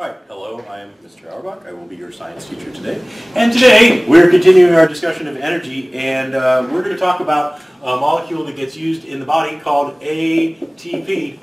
Right, hello, I am Mr. Auerbach. I will be your science teacher today. And today, we're continuing our discussion of energy, and uh, we're going to talk about a molecule that gets used in the body called ATP.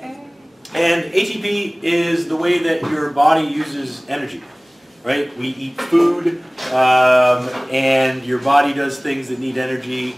And ATP is the way that your body uses energy, right? We eat food, um, and your body does things that need energy,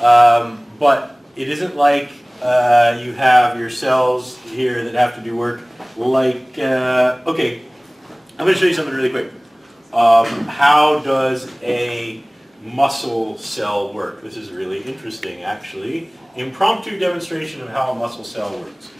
um, but it isn't like uh, you have your cells here that have to do work like, uh, okay, I'm going to show you something really quick. Um, how does a muscle cell work? This is really interesting, actually. Impromptu demonstration of how a muscle cell works.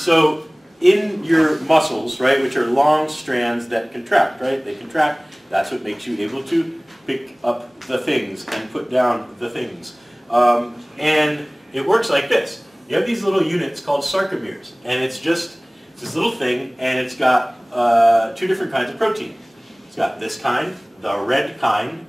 So in your muscles, right, which are long strands that contract, right? They contract. That's what makes you able to pick up the things and put down the things. Um, and it works like this. You have these little units called sarcomeres, and it's just this little thing, and it's got uh, two different kinds of protein. It's got this kind, the red kind,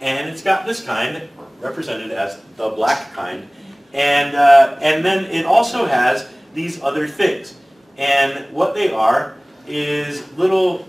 and it's got this kind, represented as the black kind. And, uh, and then it also has these other things. And what they are is little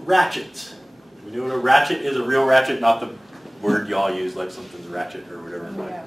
ratchets. You know what a ratchet is? A real ratchet, not the word y'all use like something's ratchet or whatever. Yeah.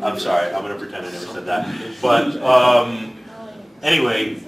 I'm sorry, I'm going to pretend I never said that. But um, anyway,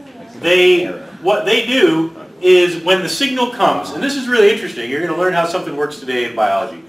they what they do is when the signal comes, and this is really interesting. You're going to learn how something works today in biology.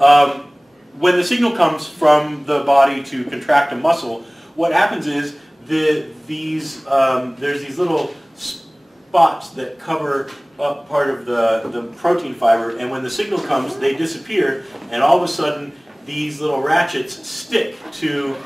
Um, when the signal comes from the body to contract a muscle, what happens is the these um, there's these little spots that cover up part of the, the protein fiber, and when the signal comes, they disappear, and all of a sudden, these little ratchets stick to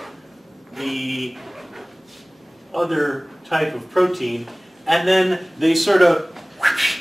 the other type of protein, and then they sort of,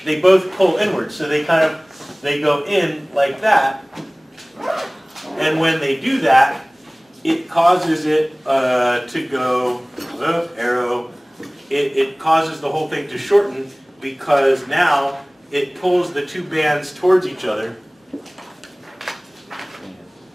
they both pull inward, so they kind of, they go in like that, and when they do that, it causes it uh, to go, oh, arrow, it, it causes the whole thing to shorten because now it pulls the two bands towards each other.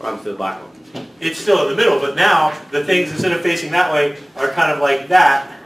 I'm to the black one. It's still in the middle, but now the things, instead of facing that way, are kind of like that.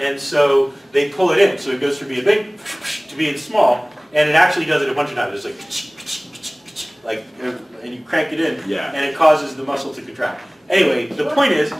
And so they pull it in. So it goes from being big to being small. And it actually does it a bunch of times. It's like, like, and you crank it in, Yeah. and it causes the muscle to contract. Anyway, the point is,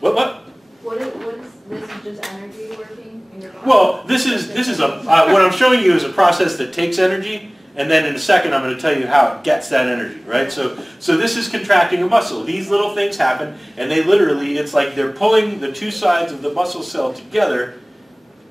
what, what? What is, what is, this is just energy working in your body? Well, this is, this is a, uh, what I'm showing you is a process that takes energy, and then in a second I'm going to tell you how it gets that energy, right? So, so this is contracting a muscle. These little things happen, and they literally, it's like they're pulling the two sides of the muscle cell together,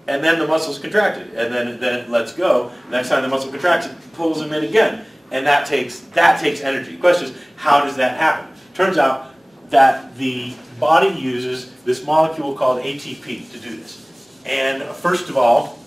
and then the muscle's contracted, and then, then it lets go. Next time the muscle contracts, it pulls them in again, and that takes, that takes energy. The question is, how does that happen? Turns out that the body uses this molecule called ATP to do this. And first of all,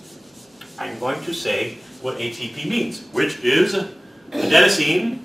I'm going to say what ATP means, which is adenosine,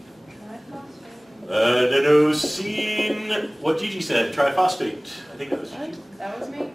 adenosine, what Gigi said, triphosphate. I think that was Gigi. That was me?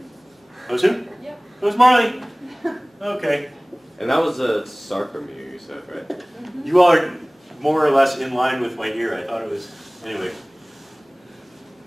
That was who? Yep. It was Marley. Okay. And that was a sarcomere, you said, right? You all are more or less in line with my ear. I thought it was, anyway.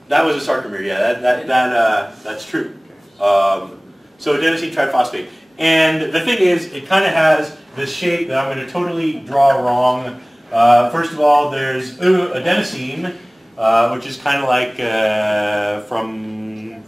That was a sarcomere, yeah, that, that, that, uh, that's true. Um, so adenosine triphosphate. And the thing is, it kind of has this shape that I'm going to totally draw wrong. Uh, first of all, there's adenosine, uh, which is kind of like uh, from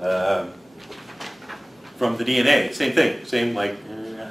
uh, from the DNA. Same thing. Same like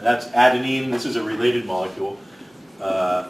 that's adenine. This is a related molecule. Uh,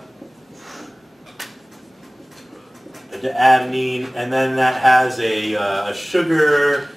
adenine, and then that has a, uh, a sugar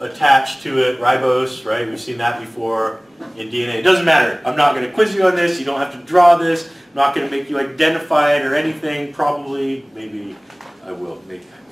attached to it, ribose, right? We've seen that before in DNA. It doesn't matter. I'm not going to quiz you on this. You don't have to draw this. I'm not going to make you identify it or anything. Probably, maybe I will. Maybe I will.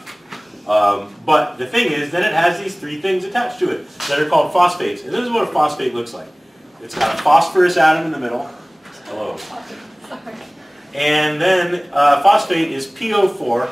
Um, but the thing is, then it has these three things attached to it that are called phosphates. And this is what a phosphate looks like. It's got a phosphorus atom in the middle. Hello. And then uh, phosphate is PO4,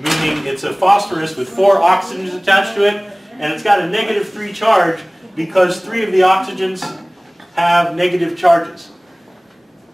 meaning it's a phosphorus with four oxygens attached to it, and it's got a negative 3 charge because three of the oxygens have negative charges.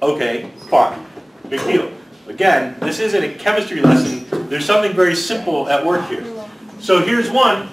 Okay, fine. Big deal. Again, this isn't a chemistry lesson. There's something very simple at work here. So here's one.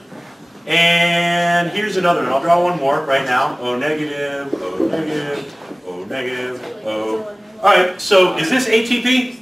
And here's another one. I'll draw one more right now. O negative, O negative, O negative, O. All right, so is this ATP?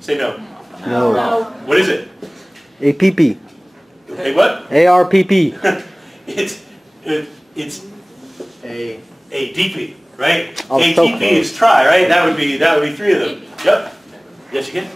Say no. No. What is it? APP. Hey, what? ARPP. It's, it, it's A. ADP, right? Oh, so ATP is try, right? That would be, that would be three of them. Yep. Yes, you can.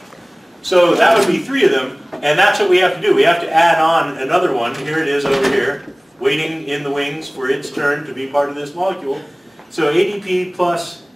So that would be three of them, and that's what we have to do. We have to add on another one. Here it is over here, waiting in the wings for its turn to be part of this molecule. So ADP plus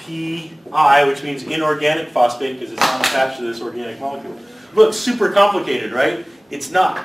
PI, which means inorganic phosphate because it's not attached to this organic molecule. Looks super complicated, right? It's not.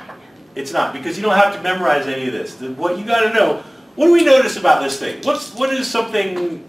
It's not, because you don't have to memorize any of this. The- What you gotta know, what do we notice about this thing? What's, what is something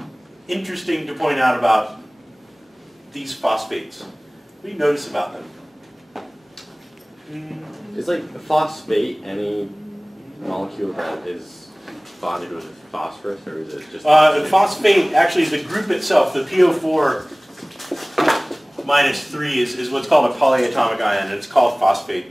interesting to point out about these phosphates? What do you notice about them? It's like a phosphate any molecule that is bonded with phosphorus, or is it just? Uh, the phosphate, actually, the group itself, the PO4 minus 3 is, is what's called a polyatomic ion, and it's called phosphate.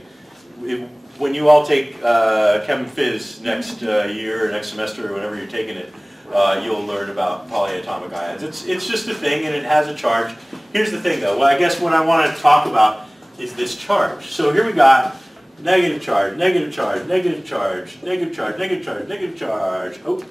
It- When you all take uh, Chem Phys next uh, year, or next semester, or whenever you're taking it, uh, you'll learn about polyatomic ions. It's, it's just a thing, and it has a charge. Here's the thing, though. Well, I guess what I want to talk about is this charge. So here we got negative charge, negative charge, negative charge, negative charge, negative charge, negative charge. Oh,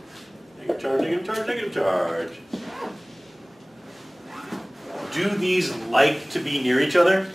Negative charge, negative charge, negative charge. Do these like to be near each other?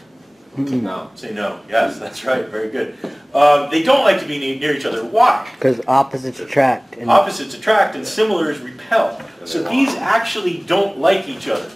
No. Say no. Yes, that's right. Very good. Um, they don't like to be near each other. Why? Because opposites attract. And Opposites attract and similars repel. So these actually don't like each other.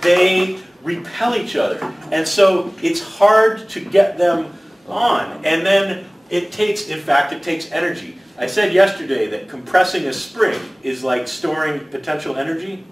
They repel each other. And so it's hard to get them on. And then it takes, in fact, it takes energy. I said yesterday that compressing a spring is like storing potential energy.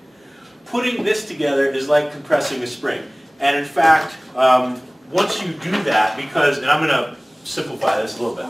Putting this together is like compressing a spring. And in fact, um, once you do that, because, and I'm going to simplify this a little bit.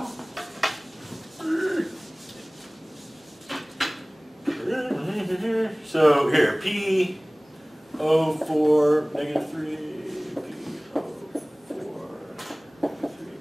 So here, P O four negative three, P O four, three.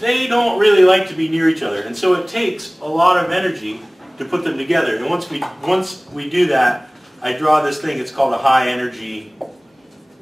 They don't really like to be near each other, and so it takes a lot of energy to put them together. And once we once we do that, I draw this thing. It's called a high energy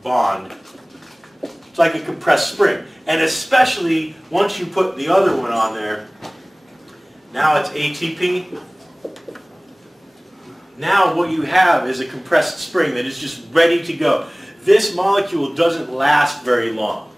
bond. It's like a compressed spring, and especially once you put the other one on there. Now it's ATP. Now what you have is a compressed spring that is just ready to go. This molecule doesn't last very long.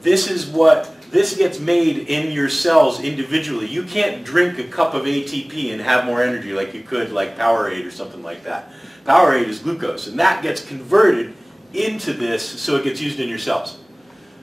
This is what, this gets made in your cells individually. You can't drink a cup of ATP and have more energy like you could like Powerade or something like that. Powerade is glucose and that gets converted into this so it gets used in your cells.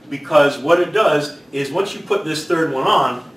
Because what it does is once you put this third one on,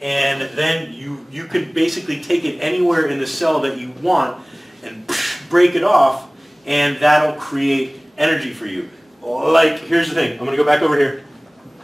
and then you, you could basically take it anywhere in the cell that you want and break it off, and that'll create energy for you. Like, here's the thing, I'm gonna go back over here,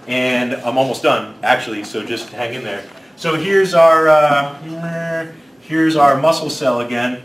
and I'm almost done, actually, so just hang in there. So here's our, uh, here's our muscle cell again,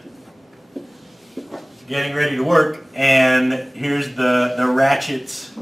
getting ready to work, and here's the, the ratchets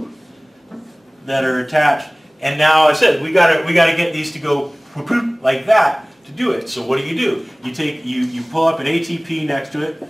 that are attached. And now I said, we gotta, we gotta get these to go like that to do it. So what do you do? You take, you, you pull up an ATP next to it.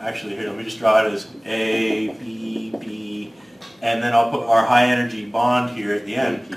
Actually, here, let me just draw it as A, B, B, and then I'll put our high energy bond here at the end.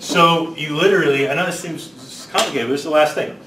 So you literally, I know this seems complicated, but it's the last thing.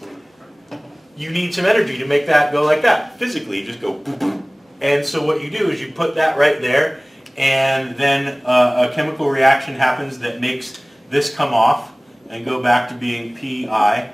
You need some energy to make that go like that. Physically, just go boop, boop. And so what you do is you put that right there, and then uh, a chemical reaction happens that makes this come off and go back to being PI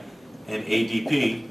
and ADP.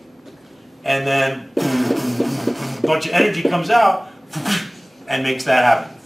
And then a bunch of energy comes out and makes that happen.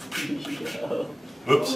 Oops.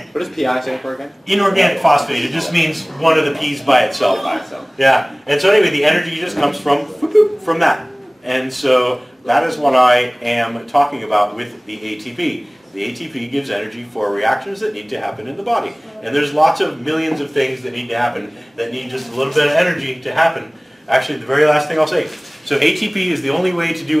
What does PI stand for again? Inorganic phosphate, it just means one of the P's by itself. By itself. Yeah, and so anyway, the energy just comes from, from that. And so that is what I am talking about with the ATP. The ATP gives energy for reactions that need to happen in the body. And there's lots of millions of things that need to happen that need just a little bit of energy to happen. Actually, the very last thing I'll say. So ATP is the only way to do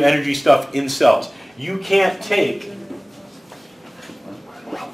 energy stuff in cells. You can't take,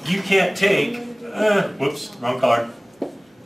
you can't take, uh, whoops, wrong color.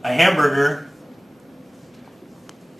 a hamburger.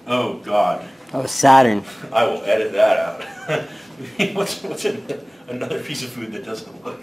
Oh God, Oh, Saturn. I will edit that out. what's what's in another piece of food that doesn't look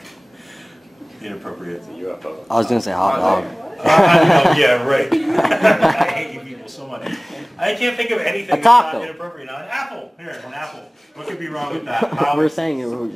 inappropriate? It's a UFO. I was gonna say hot dog. I know, uh, yeah, right. I hate you people so much. I can't think of anything A that's not inappropriate. Now, an apple. Here, an apple. What could be wrong with that? How- We're saying it. we're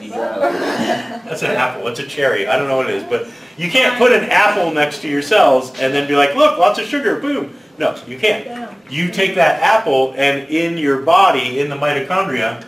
That's an apple. It's a cherry. I don't know what it is, but you can't put an apple next to yourselves and then be like, look, lots of sugar, boom. No, you can't. You take that apple and in your body, in the mitochondria,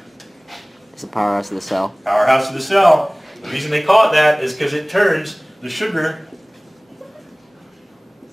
It's the powerhouse of the cell. powerhouse of the cell, the reason they call it that is because it turns the sugar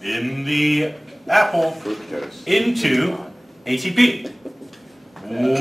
in the apple into ATP.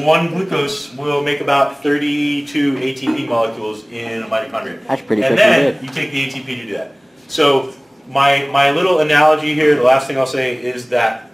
One glucose will make about 32 ATP molecules in a mitochondria. That's pretty good. And then you take the ATP to do that. So my, my little analogy here, the last thing I'll say is that,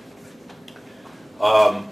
um,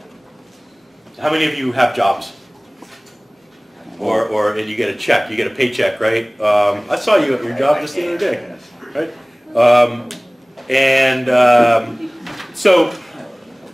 how many of you have jobs? Or, or, and you get a check, you get a paycheck, right? Um, I saw you at your job just the other day, right? Um, and, um, so,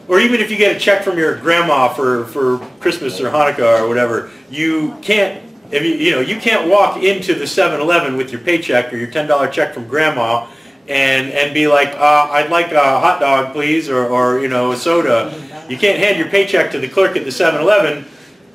or even if you get a check from your grandma for, for Christmas or Hanukkah or whatever, you can't, if you, you know, you can't walk into the 7-Eleven with your paycheck or your $10 check from grandma and, and be like, uh, I'd like a hot dog, please, or, or, you know, a soda. You can't hand your paycheck to the clerk at the 7-Eleven.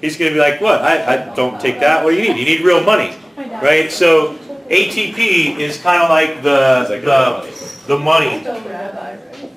He's gonna be like, what? I, I don't take that. What do you need? You need real money, right? So ATP is kind of like the, the, the money. Spell rabbi, right?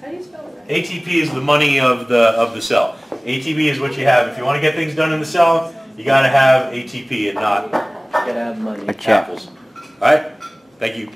How do you spell rabbi? ATP is the money of the, of the cell. ATP is what you have. If you want to get things done in the cell, you got to have ATP and not A check. apples. All right? Thank you.